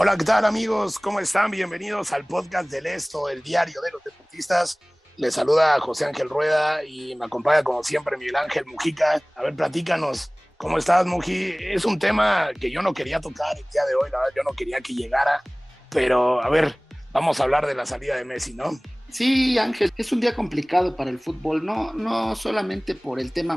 Hola, ¿qué tal amigos? ¿Cómo están? Bienvenidos al podcast del Esto, el diario de los deportistas. Les saluda José Ángel Rueda y me acompaña como siempre Miguel Ángel Mujica. A ver, platícanos, ¿cómo estás Muji? Es un tema que yo no quería tocar el día de hoy, la verdad, yo no quería que llegara, pero a ver, vamos a hablar de la salida de Messi, ¿no? Sí, Ángel, es un día complicado para el fútbol, no, no solamente por el tema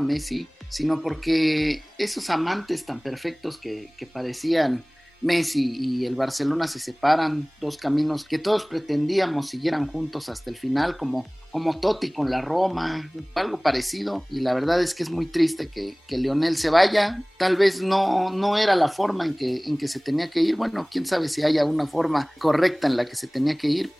Messi, sino porque esos amantes tan perfectos que, que parecían Messi y el Barcelona se separan, dos caminos que todos pretendíamos siguieran juntos hasta el final, como, como Totti con la Roma, algo parecido, y la verdad es que es muy triste que, que Lionel se vaya, tal vez no, no era la forma en que, en que se tenía que ir, bueno, quién sabe si haya una forma correcta en la que se tenía que ir,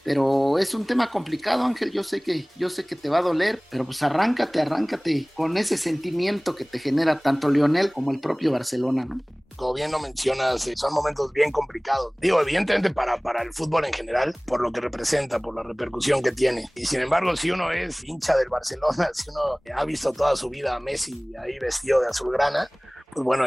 pero es un tema complicado, Ángel, yo sé que, yo sé que te va a doler, pero pues arráncate, arráncate con ese sentimiento que te genera tanto Lionel como el propio Barcelona, ¿no? Como bien lo mencionas, eh, son momentos bien complicados. Digo, evidentemente para, para el fútbol en general, por lo que representa, por la repercusión que tiene. Y sin embargo, si uno es hincha del Barcelona, si uno ha visto toda su vida a Messi ahí vestido de azulgrana, pues bueno,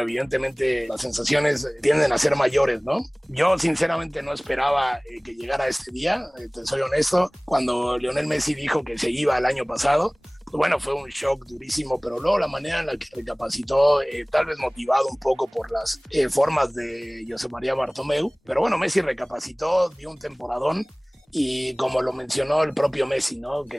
evidentemente las sensaciones tienden a ser mayores, ¿no? Yo sinceramente no esperaba eh, que llegara este día, eh, te soy honesto, cuando Lionel Messi dijo que se iba el año pasado, bueno, fue un shock durísimo, pero luego la manera en la que recapacitó, eh, tal vez motivado un poco por las eh, formas de José María Bartomeu, pero bueno, Messi recapacitó, dio un temporadón y como lo mencionó el propio Messi, ¿no? Que,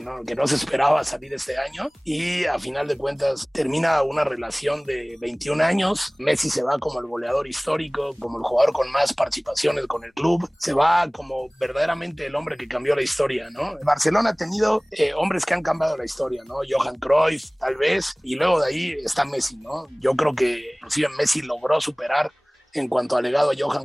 no, que no se esperaba salir este año y a final de cuentas termina una relación de 21 años, Messi se va como el goleador histórico, como el jugador con más participaciones con el club, se va como verdaderamente el hombre que cambió la historia, ¿no? Barcelona ha tenido eh, hombres que han cambiado la historia, ¿no? Johan Cruyff tal vez y luego de ahí está Messi, ¿no? Yo creo que inclusive Messi logró superar en cuanto al legado a Johan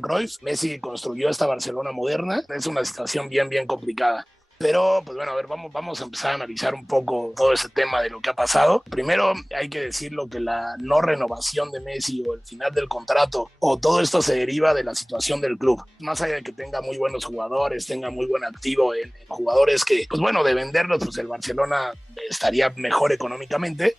Cruyff. Messi construyó esta Barcelona moderna. Es una situación bien, bien complicada. Pero, pues bueno, a ver, vamos, a empezar a analizar un poco todo ese tema de lo que ha pasado. Primero, hay que decirlo que la no renovación de Messi o el final del contrato o todo esto se deriva de la situación del club. Más allá de que tenga muy buenos jugadores, tenga muy buen activo en, jugadores que, pues bueno, de venderlos, pues el Barcelona estaría mejor económicamente.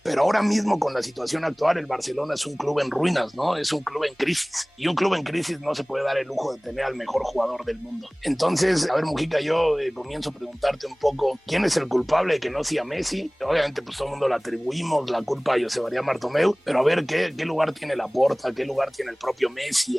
Pero ahora mismo, con la situación actual, el Barcelona es un club en ruinas, ¿no? Es un club en crisis. Y un club en crisis no se puede dar el lujo de tener al mejor jugador del mundo. Entonces, a ver, Mujica, yo eh, comienzo preguntarte un poco quién es el culpable de que no sea Messi. Obviamente, pues todo el mundo le atribuimos la culpa a José María Martomeu, pero a ver qué, qué lugar tiene la Porta, qué lugar tiene el propio Messi.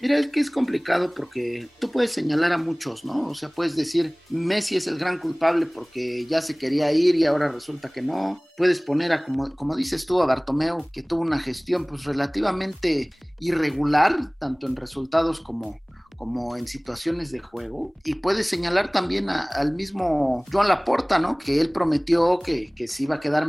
Mira, es que es complicado porque tú puedes señalar a muchos, ¿no? O sea, puedes decir, Messi es el gran culpable porque ya se quería ir y ahora resulta que no. Puedes poner a, como, como dices tú, a Bartomeu, que tuvo una gestión pues relativamente irregular, tanto en resultados como, como en situaciones de juego. Y puedes señalar también a, al mismo Joan Laporta, ¿no? Que él prometió que, que, se iba a quedar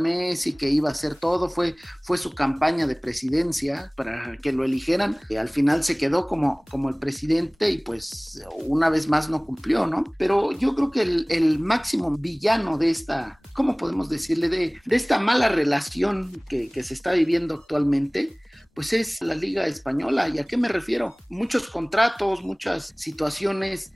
Messi, que iba a hacer todo. Fue, fue su campaña de presidencia para que lo eligieran. Y al final se quedó como, como el presidente y pues una vez más no cumplió, ¿no? Pero yo creo que el, el máximo villano de esta, ¿cómo podemos decirle? De, de esta mala relación que, que se está viviendo actualmente pues es la liga española. ¿Y a qué me refiero? Muchos contratos, muchas situaciones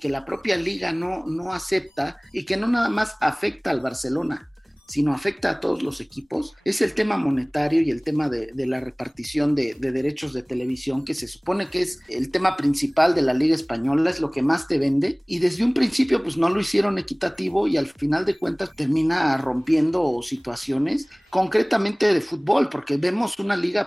que la propia liga no, no acepta y que no nada más afecta al Barcelona sino afecta a todos los equipos, es el tema monetario y el tema de, de la repartición de, de, derechos de televisión, que se supone que es el tema principal de la Liga Española, es lo que más te vende, y desde un principio pues no lo hicieron equitativo y al final de cuentas termina rompiendo situaciones, concretamente de fútbol, porque vemos una liga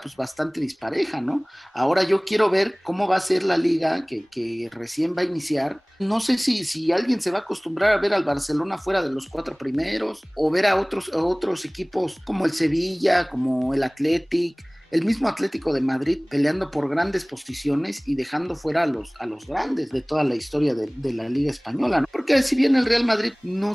pues bastante dispareja, ¿no? Ahora yo quiero ver cómo va a ser la liga que, que recién va a iniciar. No sé si, si alguien se va a acostumbrar a ver al Barcelona fuera de los cuatro primeros o ver a otros, a otros equipos como el Sevilla, como el Athletic, el mismo Atlético de Madrid peleando por grandes posiciones y dejando fuera a los, a los grandes de toda la historia de, la Liga Española, ¿no? Porque si bien el Real Madrid no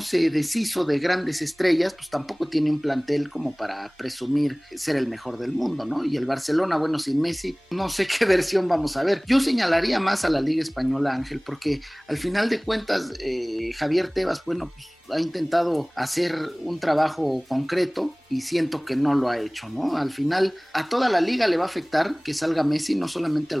se deshizo de grandes estrellas, pues tampoco tiene un plantel como para presumir ser el mejor del mundo, ¿no? Y el Barcelona, bueno, sin Messi, no sé qué versión vamos a ver. Yo señalaría más a la Liga Española, Ángel, porque al final de cuentas, eh, Javier Tebas, bueno, pues ha intentado hacer un trabajo concreto y siento que no lo ha hecho, ¿no? Al final a toda la liga le va a afectar que salga Messi, no solamente al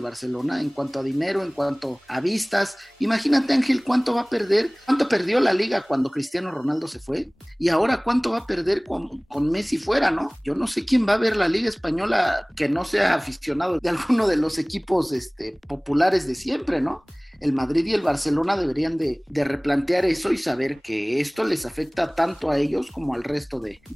Barcelona, en cuanto a dinero, en cuanto a vistas. Imagínate Ángel cuánto va a perder, cuánto perdió la liga cuando Cristiano Ronaldo se fue y ahora cuánto va a perder con, Messi fuera, ¿no? Yo no sé quién va a ver la liga española que no sea aficionado de alguno de los equipos este, populares de siempre, ¿no? El Madrid y el Barcelona deberían de, replantear eso y saber que esto les afecta tanto a ellos como al resto de,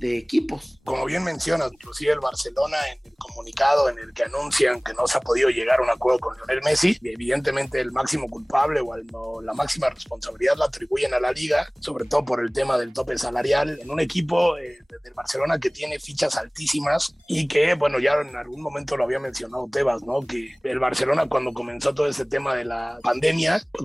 equipos. Como bien mencionas, inclusive el Barcelona en el comunicado en el que anuncian que no se ha podido llegar a un acuerdo con Lionel Messi, evidentemente el máximo culpable o la máxima responsabilidad la atribuyen a la liga, sobre todo por el tema del tope salarial, en un equipo eh, del Barcelona que tiene fichas altísimas y que, bueno, ya en algún momento lo había mencionado Tebas, ¿no? Que el Barcelona cuando comenzó todo este tema de la pandemia, pues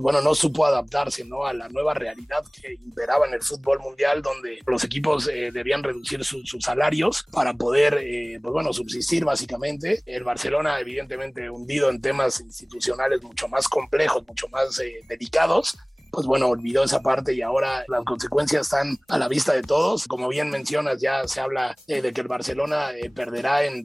bueno, no supo adaptarse ¿no? a la nueva realidad que imperaba en el fútbol mundial, donde los equipos eh, debían reducir sus salarios para poder, eh, pues bueno, subsistir básicamente. El Barcelona, evidentemente, hundido en temas institucionales mucho más complejos, mucho más eh, delicados, pues bueno, olvidó esa parte y ahora las consecuencias están a la vista de todos. Como bien mencionas, ya se habla de que el Barcelona perderá en,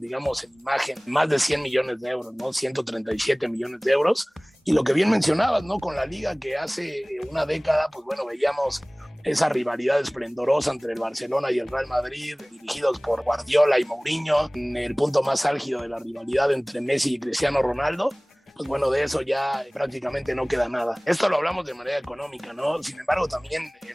digamos, en imagen más de 100 millones de euros, ¿no? 137 millones de euros. Y lo que bien mencionabas, ¿no? Con la liga que hace una década, pues bueno, veíamos esa rivalidad esplendorosa entre el Barcelona y el Real Madrid, dirigidos por Guardiola y Mourinho, en el punto más álgido de la rivalidad entre Messi y Cristiano Ronaldo pues bueno, de eso ya prácticamente no queda nada. Esto lo hablamos de manera económica, ¿no? Sin embargo, también eh,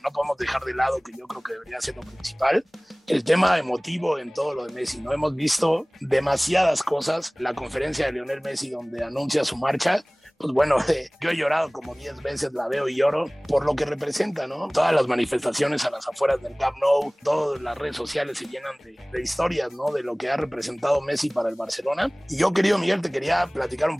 no podemos dejar de lado, que yo creo que debería ser lo principal, el tema emotivo en todo lo de Messi, ¿no? Hemos visto demasiadas cosas, la conferencia de Lionel Messi donde anuncia su marcha, pues bueno, yo he llorado como 10 veces, la veo y lloro por lo que representa, ¿no? Todas las manifestaciones a las afueras del Camp Nou, todas las redes sociales se llenan de, historias, ¿no? De lo que ha representado Messi para el Barcelona. Y yo, querido Miguel, te quería platicar un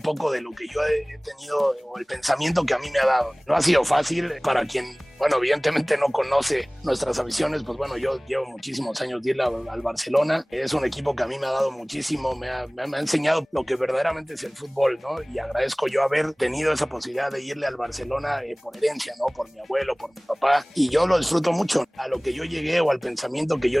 poco de lo que yo he tenido o el pensamiento que a mí me ha dado. No ha sido fácil para quien bueno, evidentemente no conoce nuestras aficiones, pues bueno, yo llevo muchísimos años de ir al, Barcelona, es un equipo que a mí me ha dado muchísimo, me ha, me ha, enseñado lo que verdaderamente es el fútbol, ¿no? Y agradezco yo haber tenido esa posibilidad de irle al Barcelona eh, por herencia, ¿no? Por mi abuelo, por mi papá, y yo lo disfruto mucho. A lo que yo llegué o al pensamiento que yo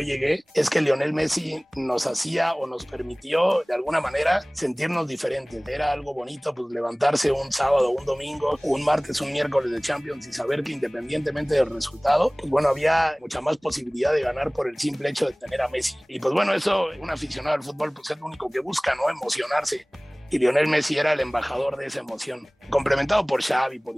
llegué es que Lionel Messi nos hacía o nos permitió de alguna manera sentirnos diferentes. Era algo bonito, pues levantarse un sábado, un domingo, un martes, un miércoles de Champions y saber que independientemente del resultado, pues bueno, había mucha más posibilidad de ganar por el simple hecho de tener a Messi. Y pues bueno, eso un aficionado al fútbol pues es lo único que busca, ¿no? Emocionarse. Y Lionel Messi era el embajador de esa emoción, complementado por Xavi, por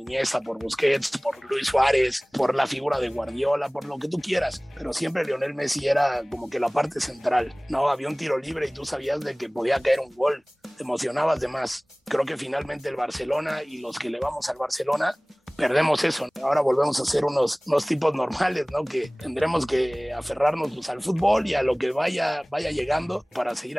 Iniesta, por Busquets, por Luis Suárez, por la figura de Guardiola, por lo que tú quieras. Pero siempre Lionel Messi era como que la parte central, ¿no? Había un tiro libre y tú sabías de que podía caer un gol, te emocionabas de más. Creo que finalmente el Barcelona y los que le vamos al Barcelona perdemos eso. Ahora volvemos a ser unos, unos tipos normales, ¿no? Que tendremos que aferrarnos pues, al fútbol y a lo que vaya, vaya llegando para seguir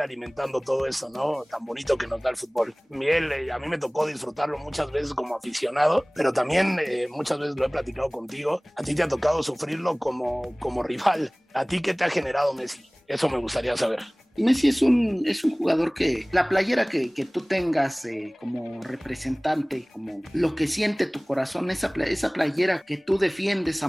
alimentando todo eso, ¿no? Tan bonito que nos da el fútbol. Miguel, eh, a mí me tocó disfrutarlo muchas veces como aficionado, pero también eh, muchas veces lo he platicado contigo. A ti te ha tocado sufrirlo como, como rival. ¿A ti qué te ha generado Messi? Eso me gustaría saber. Messi es un, es un jugador que la playera que, tú tengas eh, como representante, como lo que siente tu corazón, esa, esa playera que tú defiendes a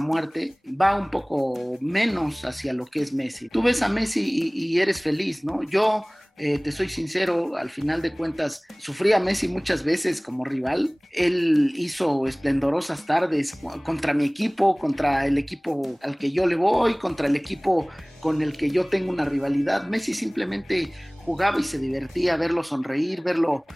muerte, va un poco menos hacia lo que es Messi. Tú ves a Messi y, eres feliz, ¿no? Yo eh, te soy sincero, al final de cuentas, sufrí a Messi muchas veces como rival. Él hizo esplendorosas tardes contra mi equipo, contra el equipo al que yo le voy, contra el equipo con el que yo tengo una rivalidad. Messi simplemente jugaba y se divertía, verlo sonreír, verlo,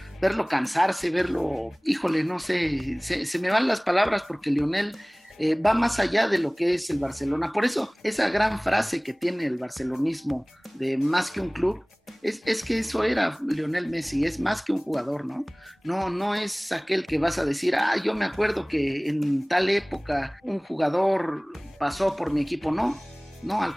verlo cansarse, verlo, híjole, no sé, se, me van las palabras porque Lionel eh, va más allá de lo que es el Barcelona. Por eso, esa gran frase que tiene el barcelonismo de más que un club, es, es, que eso era Lionel Messi, es más que un jugador, ¿no? No, no es aquel que vas a decir, ah, yo me acuerdo que en tal época un jugador pasó por mi equipo, no No, al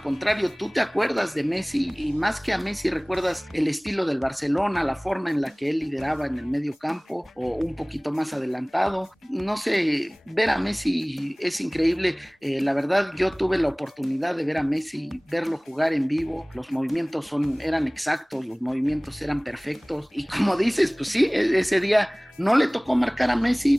contrario, tú te acuerdas de Messi y más que a Messi recuerdas el estilo del Barcelona, la forma en la que él lideraba en el medio campo o un poquito más adelantado. No sé, ver a Messi es increíble. Eh, la verdad, yo tuve la oportunidad de ver a Messi, verlo jugar en vivo. Los movimientos son, eran exactos, los movimientos eran perfectos. Y como dices, pues sí, e-, ese día no le tocó marcar a Messi,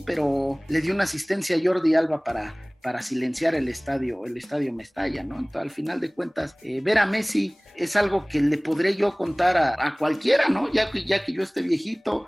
pero le dio una asistencia a Jordi Alba para, para silenciar el estadio, el estadio Mestalla, ¿no? Entonces, al final de cuentas, eh, ver a Messi es algo que le podré yo contar a, cualquiera, ¿no? Ya, ya que yo esté viejito,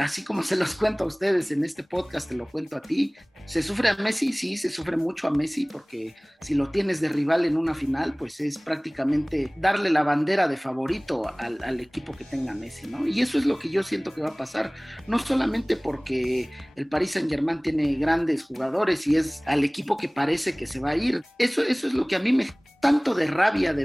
así como se los cuento a ustedes en este podcast, te lo cuento a ti. ¿Se sufre a Messi? Sí, se sufre mucho a Messi porque si lo tienes de rival en una final, pues es prácticamente darle la bandera de favorito al, equipo que tenga Messi, ¿no? Y eso es lo que yo siento que va a pasar, no solamente porque el Paris Saint Germain tiene grandes jugadores y es al equipo que parece que se va a ir. Eso, eso es lo que a mí me tanto de rabia de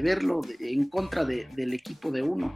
verlo en contra del equipo de uno.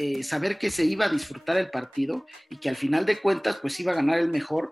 Eh, saber que se iba a disfrutar el partido y que al final de cuentas pues iba a ganar el mejor,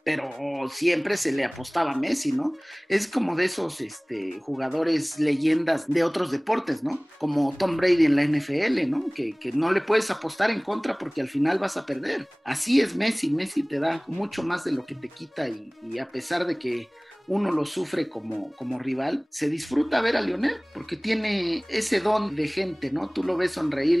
pero siempre se le apostaba a Messi, ¿no? Es como de esos este, jugadores leyendas de otros deportes, ¿no? Como Tom Brady en la NFL, ¿no? Que, no le puedes apostar en contra porque al final vas a perder. Así es Messi, Messi te da mucho más de lo que te quita y a pesar de que uno lo sufre como, como rival, se disfruta ver a Lionel porque tiene ese don de gente, ¿no? Tú lo ves sonreír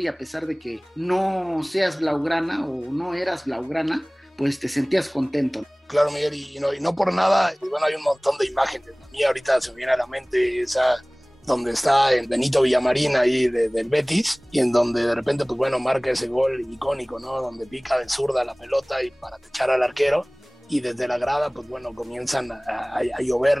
y a pesar de que no seas blaugrana o no eras blaugrana, pues te sentías contento. Claro, Miguel, y no, y no por nada, bueno, hay un montón de imágenes. A mí ahorita se me viene a la mente esa donde está el Benito Villamarín ahí del Betis y en donde de repente, pues bueno, marca ese gol icónico, ¿no? Donde pica de zurda la pelota y para echar al arquero y desde la grada, pues bueno, comienzan a, llover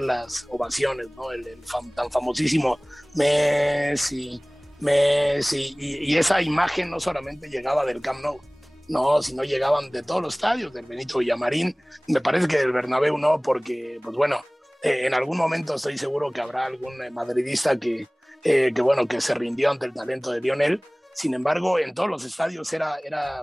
las ovaciones, ¿no? El, tan famosísimo Messi, Messi, y, y, esa imagen no solamente llegaba del Camp Nou, no, sino llegaban de todos los estadios, del Benito Villamarín, me parece que del Bernabéu no, porque, pues bueno, eh, en algún momento estoy seguro que habrá algún eh, madridista que, eh, que, bueno, que se rindió ante el talento de Lionel, sin embargo, en todos los estadios era, era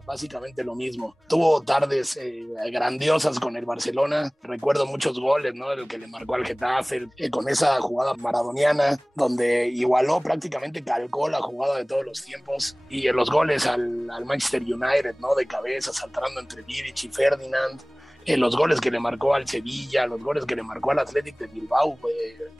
básicamente lo mismo. Tuvo tardes eh, grandiosas con el Barcelona. Recuerdo muchos goles, ¿no? El que le marcó al Getafe, eh, con esa jugada maradoniana, donde igualó prácticamente, calcó la jugada de todos los tiempos. Y en los goles al, al Manchester United, ¿no? De cabeza, saltando entre Vidic y Ferdinand. Eh, los goles que le marcó al Sevilla, los goles que le marcó al Athletic de Bilbao,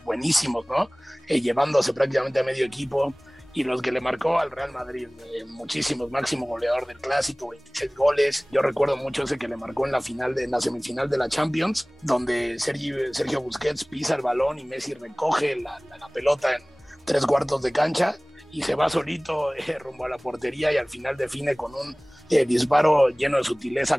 buenísimos, ¿no? llevándose prácticamente a medio equipo y los que le marcó al Real Madrid, eh, muchísimos, máximo goleador del clásico, 26 goles. Yo recuerdo mucho ese que le marcó en la final de la semifinal de la Champions, donde Sergio, Sergio Busquets pisa el balón y Messi recoge la, pelota en tres cuartos de cancha y se va solito eh, rumbo a la portería y al final define con un eh, disparo lleno de sutileza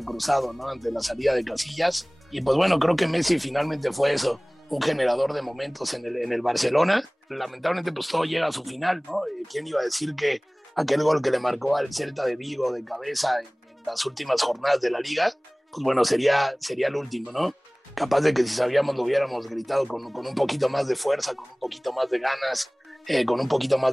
cruzado, ¿no? Ante la salida de Casillas. Y pues bueno, creo que Messi finalmente fue eso un generador de momentos en el, en el Barcelona. Lamentablemente, pues todo llega a su final, ¿no? Eh, ¿Quién iba a decir que aquel gol que le marcó al Celta de Vigo de cabeza en, las últimas jornadas de la liga, pues bueno, sería, sería el último, ¿no? Capaz de que si sabíamos lo hubiéramos gritado con, con un poquito más de fuerza, con un poquito más de ganas, eh, con un poquito más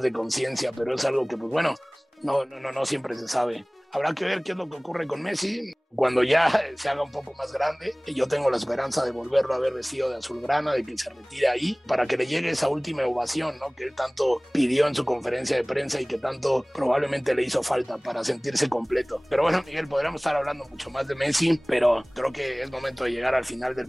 de conciencia, pero es algo que, pues bueno, no, no, no, no siempre se sabe. Habrá que ver qué es lo que ocurre con Messi cuando ya se haga un poco más grande. Yo tengo la esperanza de volverlo a ver vestido de azulgrana, de que se retire ahí, para que le llegue esa última ovación, ¿no? Que él tanto pidió en su conferencia de prensa y que tanto probablemente le hizo falta para sentirse completo. Pero bueno, Miguel, podríamos estar hablando mucho más de Messi, pero creo que es momento de llegar al final del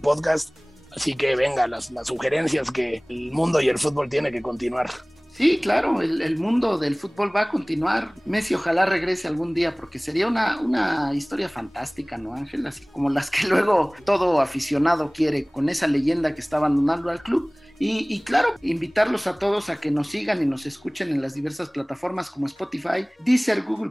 podcast. Así que venga, las, las sugerencias que el mundo y el fútbol tiene que continuar. Sí, claro, el, mundo del fútbol va a continuar. Messi ojalá regrese algún día porque sería una, una historia fantástica, ¿no, Ángel? Así como las que luego todo aficionado quiere con esa leyenda que está abandonando al club. Y, claro, invitarlos a todos a que nos sigan y nos escuchen en las diversas plataformas como Spotify, Deezer, Google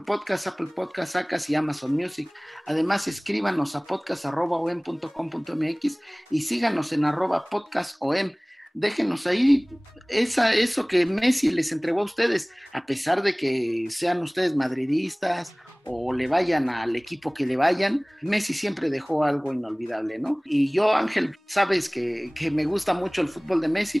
Podcast, Apple Podcast, Acas y Amazon Music. Además, escríbanos a podcast.com.mx y síganos en arroba podcastom déjenos ahí esa, eso que Messi les entregó a ustedes, a pesar de que sean ustedes madridistas o le vayan al equipo que le vayan, Messi siempre dejó algo inolvidable, ¿no? Y yo, Ángel, sabes que, me gusta mucho el fútbol de Messi,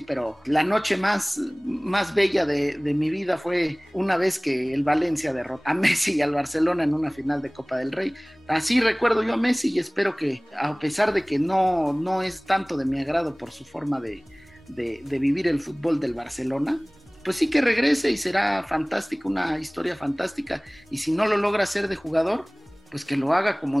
pero la noche más, más bella de, de, mi vida fue una vez que el Valencia derrotó a Messi y al Barcelona en una final de Copa del Rey. Así recuerdo yo a Messi y espero que, a pesar de que no, no es tanto de mi agrado por su forma de, de, vivir el fútbol del Barcelona, pues sí que regrese y será fantástico, una historia fantástica. Y si no lo logra hacer de jugador, pues que lo haga como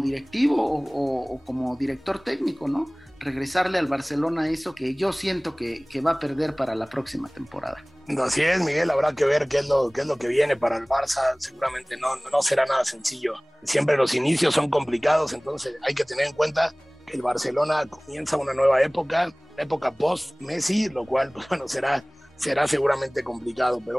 directivo o, como director técnico, ¿no? Regresarle al Barcelona eso que yo siento que, va a perder para la próxima temporada. Así es, Miguel, habrá que ver qué es lo, que viene para el Barça. Seguramente no será nada sencillo. Siempre los inicios son complicados, entonces hay que tener en cuenta que el Barcelona comienza una nueva época, época post-Messi, lo cual, pues, bueno, será será seguramente complicado. Pero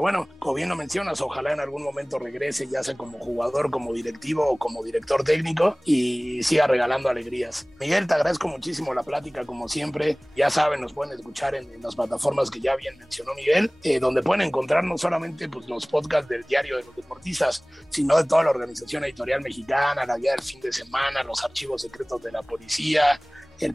bueno, como bien lo mencionas, ojalá en algún momento regrese, ya sea como jugador, como directivo o como director técnico y siga regalando alegrías. Miguel, te agradezco muchísimo la plática, como siempre. Ya saben, nos pueden escuchar en, las plataformas que ya bien mencionó Miguel, eh, donde pueden encontrar no solamente pues, los podcasts del diario de los deportistas, sino de toda la organización editorial mexicana, la guía del fin de semana, los archivos secretos de la policía, el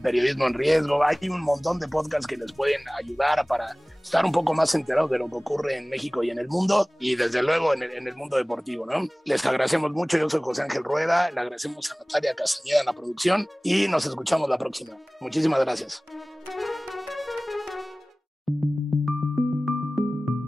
periodismo en riesgo. Hay un montón de podcasts que les pueden ayudar para estar un poco más enterados de lo que ocurre en México y en el mundo y desde luego en el, mundo deportivo. Les agradecemos mucho. Yo soy José Ángel Rueda. Le agradecemos a Natalia Castañeda en la producción y nos escuchamos la próxima. Muchísimas gracias.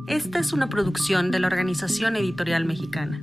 Esta es una producción de la Organización Editorial Mexicana.